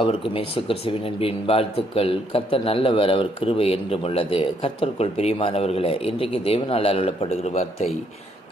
அவருக்கு மேசு கிறிஸ்துவின் அன்பின் வாழ்த்துக்கள். கர்த்தர் நல்லவர் அவர் கிருபை என்றும் உள்ளது. கர்த்தருக்குள் பிரியமானவர்களே இன்றைக்கு தேவனால் அருளப்படுகிற வார்த்தை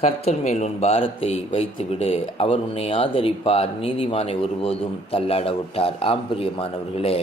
கர்த்தர் மேல் உன் பாரத்தை வைத்துவிடு. அவர் உன்னை ஆதரிப்பார் நீதிமானை ஒருபோதும் தள்ளாட விட்டார் ஆம் பிரியமானவர்களே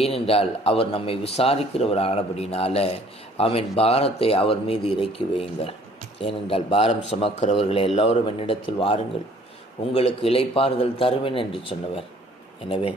ஏனென்றால் அவர் நம்மை விசாரிக்கிறவர் ஆனபடினால அவன் பாரத்தை அவர் மீது இறக்கி வையுங்கள். ஏனென்றால் பாரம் சுமக்கிறவர்களை எல்லோரும் என்னிடத்தில் வாருங்கள். உங்களுக்கு இளைப்பாறுதல் தருவேன் என்று சொன்னவர். எனவே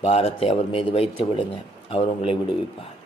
பாரத்தை அவர் மீது வைத்து விடுங்க. அவர் உங்களை விடுவிப்பார்.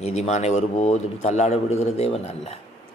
நீதிமானை ஒருபோதும் தள்ளாட விடுகிற தேவன் அல்ல.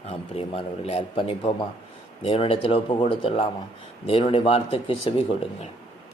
ஆம் பிரியமானவர்களை அர்ப்பணிப்போமா? தேவனிடத்தில் ஒப்பு கொடுத்துடலாமா தேவனுடைய வார்த்தைக்கு செவி கொடுங்கள்.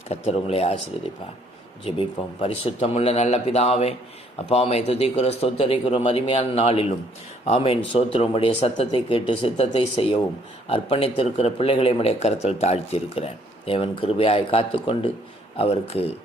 கத்தர் உங்களை ஆசீர்வதிப்பார். ஜெபிப்போம். பரிசுத்தமுள்ள நல்ல பிதாவே அப்பாமை துதிக்கிற ஸ்தோத்தரிக்கிறோம் அருமையான நாளிலும் ஆமேன். சோத்திரமுடைய சத்தத்தை கேட்டு சித்தத்தை செய்யவும் அர்ப்பணித்திருக்கிற பிள்ளைகளை உடைய கருத்தில் தாழ்த்தியிருக்கிறேன். தேவன் கிருபையாய் காத்துக்கொண்டு அவருக்கு